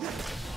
Yeah.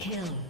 Kill.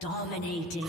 Dominating.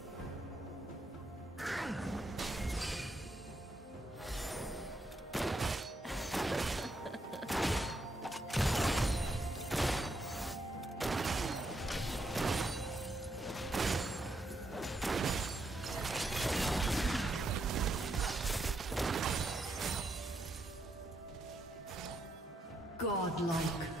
Godlike.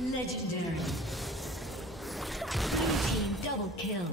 Legendary. Team double kill.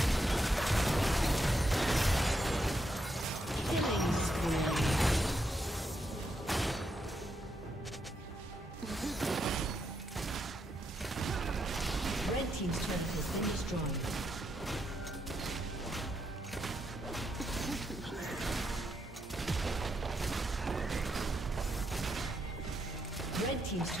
team's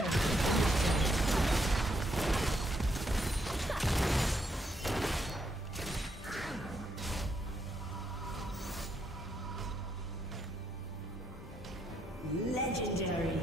Legendary.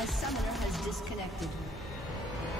A summoner has disconnected.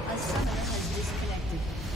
A summoner has disconnected.